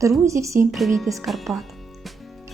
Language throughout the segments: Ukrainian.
Друзі, всім привіт із Карпат!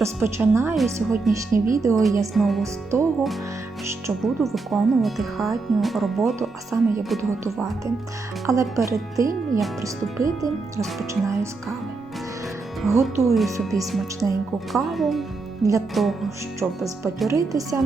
Розпочинаю сьогоднішнє відео я знову з того, що буду виконувати хатню роботу, а саме я буду готувати. Але перед тим, як приступити, розпочинаю з кави. Готую собі смачненьку каву для того, щоб збадьоритися,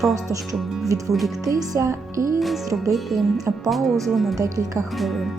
просто щоб відволіктися і зробити паузу на декілька хвилин.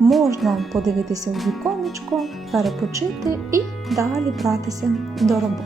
Можна подивитися в віконечко, перепочити і далі братися до роботи.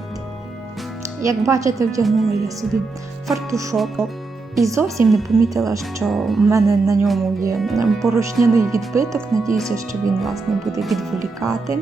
Як бачите, вдягнула я собі фартушок і зовсім не помітила, що в мене на ньому є порожняний відбиток. Надіюся, що він вас не буде відволікати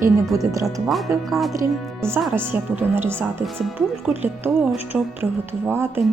і не буде дратувати в кадрі. Зараз я буду нарізати цибульку для того, щоб приготувати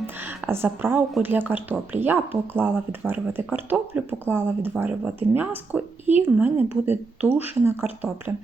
заправку для картоплі. Я поклала відварювати картоплю, поклала відварювати м'яско, і в мене буде тушена картопля.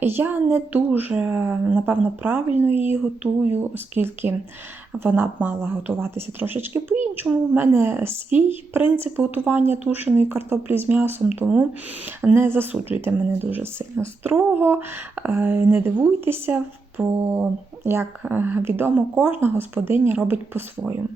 Я не дуже, напевно, правильно її готую, оскільки вона б мала готуватися трошечки по-іншому. В мене свій принцип готування тушеної картоплі з м'ясом, тому не засуджуйте мене дуже сильно строго, не дивуйтеся, бо, як відомо, кожна господиня робить по-своєму.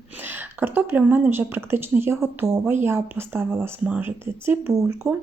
Картопля в мене вже практично є готова. Я поставила смажити цибульку.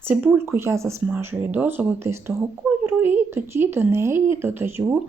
Цибульку я засмажую до золотистого кольору, і тоді до неї додаю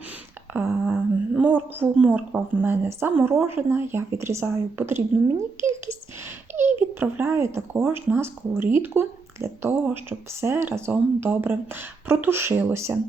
моркву. Морква в мене заморожена, я відрізаю потрібну мені кількість і відправляю також на сковорідку для того, щоб все разом добре протушилося.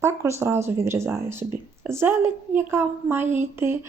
Також зразу відрізаю собі зелень, яка має йти.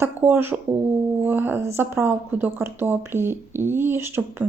Також у заправку до картоплі, і щоб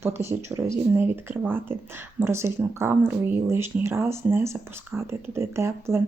по тисячу разів не відкривати морозильну камеру і лишній раз не запускати туди тепле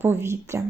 повітря.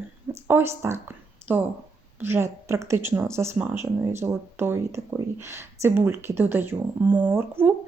Ось так до вже практично засмаженої золотої такої цибульки додаю моркву.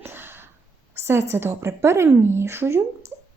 Все це добре перемішую.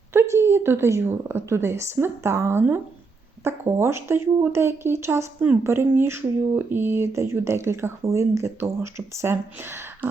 Тоді додаю туди сметану. Також даю деякий час, ну, перемішую і даю декілька хвилин для того, щоб все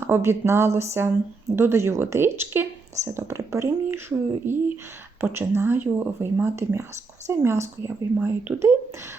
об'єдналося. Додаю водички, все добре перемішую і починаю виймати м'яско. Все м'яско я виймаю туди,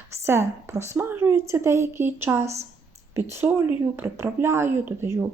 все просмажується деякий час. Підсолюю, приправляю, додаю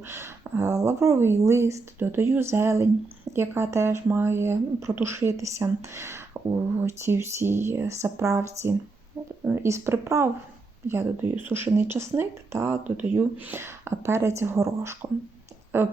лавровий лист, додаю зелень, яка теж має протушитися у цій всій заправці. Із приправ я додаю сушений часник та додаю перець горошком.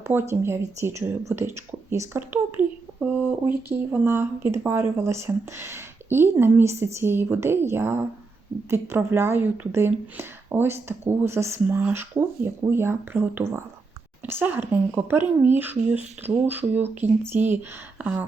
Потім я відсіджую водичку із картоплі, у якій вона відварювалася. І на місце цієї води я відправляю туди ось таку засмажку, яку я приготувала. Все гарненько перемішую, струшую в кінці,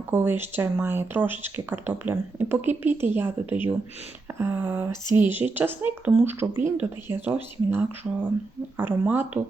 коли ще має трошечки картопля покипіти, я додаю свіжий часник, тому що він додає зовсім інакшого аромату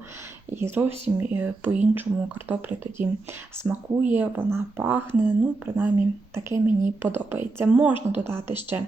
і зовсім е, по-іншому картопля тоді смакує, вона пахне. ну, Принаймні, таке мені подобається. Можна додати ще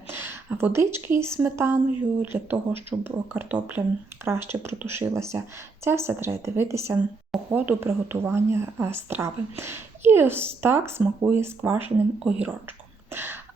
водички із сметаною для того, щоб картопля краще протушилася. Це все треба дивитися ходу приготування страви. І ось так смакує з огірочком.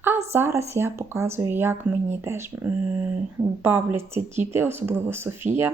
А зараз я показую, як мені теж бавляться діти, особливо Софія.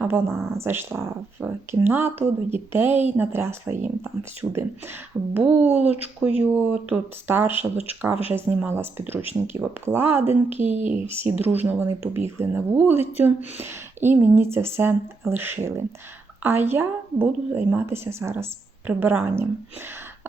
Вона зайшла в кімнату до дітей, натрясла їм там всюди булочкою. Тут старша дочка вже знімала з підручників обкладинки, і всі дружно вони побігли на вулицю, і мені це все лишили. А я буду займатися зараз прибиранням.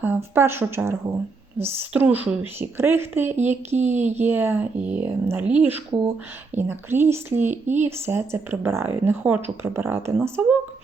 В першу чергу Струшую всі крихти, які є, і на ліжку, і на кріслі, і все це прибираю. Не хочу прибирати на совок,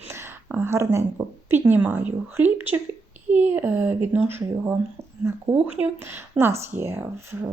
гарненько піднімаю хлібчик і е, відношу його на кухню. У нас є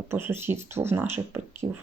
по сусідству в наших батьків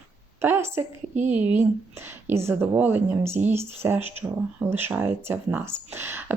песик, і він із задоволенням з'їсть все, що лишається в нас.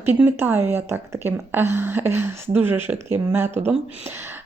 Підмітаю я так таким е, е, дуже швидким методом.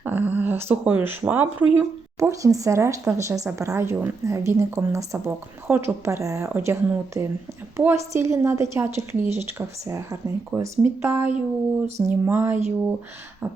Е, сухою шваброю. Потім все решта вже забираю віником на савок. Хочу переодягнути постіль на дитячих ліжечках, все гарненько змітаю, знімаю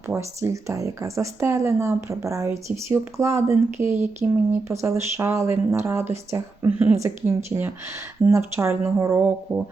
постіль, та, яка застелена, прибираю ці всі обкладинки, які мені позалишали на радостях закінчення навчального року.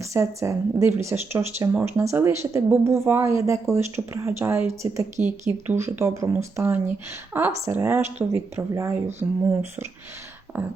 Все це дивлюся, що ще можна залишити, бо буває деколи, що пригаджаються такі, які в дуже доброму стані, а все решту відправляю в мусор.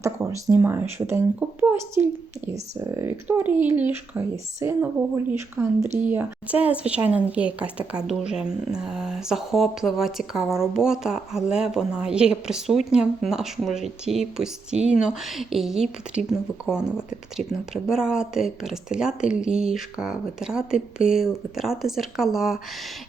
Також знімаю швиденько постіль із е, Вікторії ліжка, із синового ліжка Андрія. Це, звичайно, не є якась така дуже е, захоплива, цікава робота, але вона є присутня в нашому житті постійно, і її потрібно виконувати. Потрібно прибирати, перестеляти ліжка, витирати пил, витирати зеркала,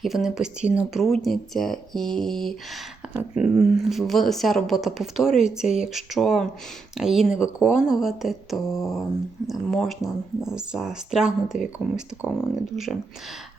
і вони постійно брудняться. І ця робота повторюється. Якщо її не виконувати, то можна застрягнути в якомусь такому не дуже е,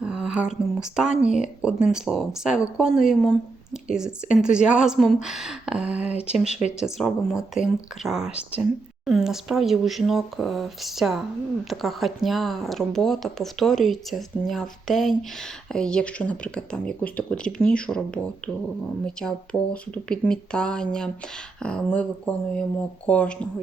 гарному стані. Одним словом, все виконуємо із ентузіазмом. Е, чим швидше зробимо, тим краще. Насправді у жінок е, вся така хатня робота повторюється з дня в день. Е, якщо, наприклад, там якусь таку дрібнішу роботу, миття посуду, підмітання, е, ми виконуємо кожного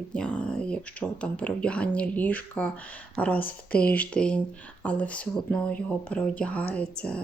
дня, якщо там переодягання ліжка раз в тиждень, але все одно його переодягається,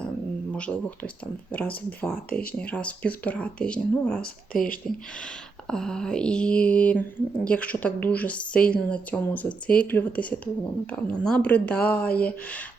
можливо, хтось там раз в два тижні, раз в півтора тижня, ну раз в тиждень. І якщо так дуже сильно на цьому зациклюватися, то воно, напевно, набридає.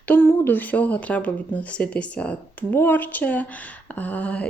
Тому до всього треба відноситися творче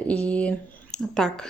і так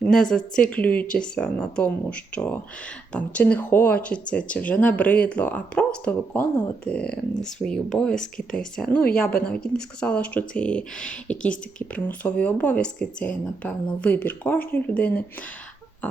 не зациклюючися на тому, що там чи не хочеться, чи вже набридло, а просто виконувати свої обов'язки та все. Ну, я би навіть не сказала, що це є якісь такі примусові обов'язки, це є, напевно, вибір кожної людини, а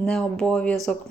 не обов'язок.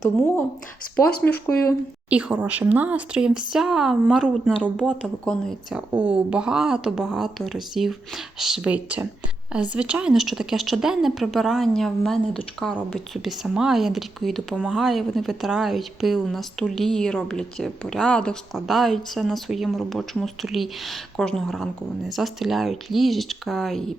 Тому з посмішкою і хорошим настроєм вся марудна робота виконується у багато-багато разів швидше. Е, звичайно, що таке щоденне прибирання в мене дочка робить собі сама, і Андрійко їй допомагає, вони витирають пил на столі, роблять порядок, складають все на своєму робочому столі. Кожного ранку вони застеляють ліжечка і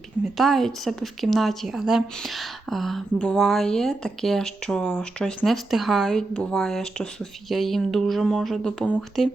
підмітають себе в кімнаті. Але а, е, буває таке, що щось не встигають, буває, що Софія їм дуже може допомогти.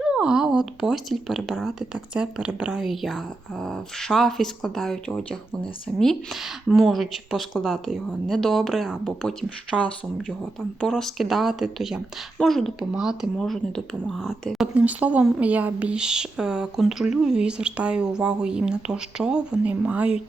Ну, а от постіль перебирати, так це перебираю я. Е, в шафі складають одяг вони самі, можуть поскладати його недобре, або потім з часом його там порозкидати, то я можу допомагати, можу не допомагати. Одним словом, я більш е, контролюю і звертаю увагу їм на те, що вони мають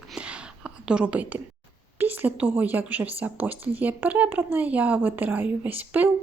доробити. Після того, як вже вся постіль є перебрана, я витираю весь пил,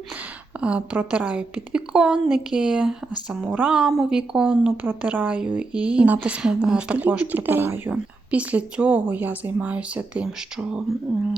протираю підвіконники, саму раму віконну протираю і на письмовому також протираю. Після цього я займаюся тим, що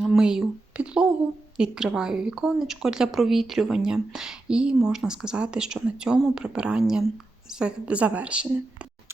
мию підлогу, відкриваю віконечко для провітрювання, і можна сказати, що на цьому прибирання завершене.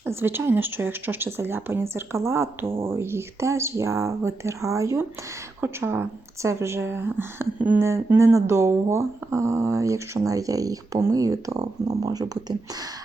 Звичайно, що якщо ще заляпані зеркала, то їх теж я витираю. Хоча це вже не, ненадовго. Якщо навіть я їх помию, то воно може бути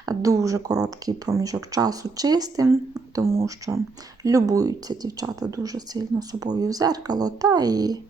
дуже короткий проміжок часу чистим, тому що любуються дівчата дуже сильно собою в зеркало, та і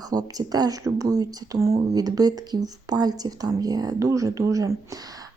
хлопці теж любуються, тому відбитків пальців там є дуже-дуже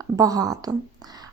багато.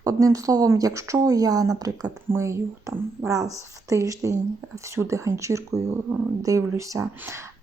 Одним словом, якщо я, наприклад, мию там раз в тиждень всюди ганчіркою дивлюся,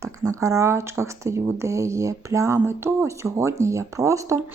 так на карачках стою, де є плями, то сьогодні я просто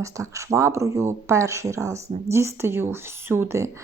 ось так шваброю перший раз дістаю всюди,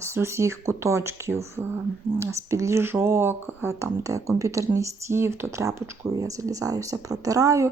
з усіх куточків, з-під ліжок, там, де комп'ютерний стів, то тряпочкою я залізаю, все протираю.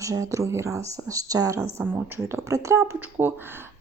Вже другий раз ще раз замочую добре тряпочку.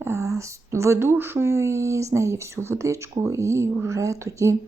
Е, видушую її з неї всю водичку, і вже тоді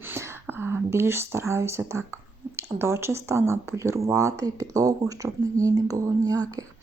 більш стараюся так дочиста наполірувати підлогу, щоб на ній не було ніяких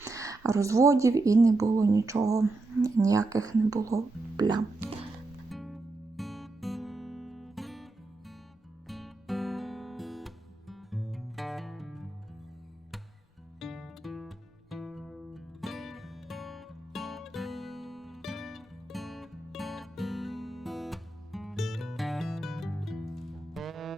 розводів і не було нічого, ніяких не було плям.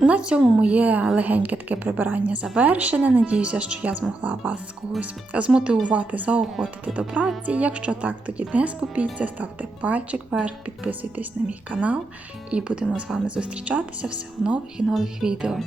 На цьому моє легеньке таке прибирання завершене. Надіюся, що я змогла вас когось змотивувати, заохотити до праці. Якщо так, тоді не скупіться, ставте пальчик вверх, підписуйтесь на мій канал і будемо з вами зустрічатися все у нових і нових відео.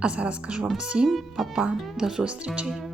А зараз кажу вам всім па-па, до зустрічей!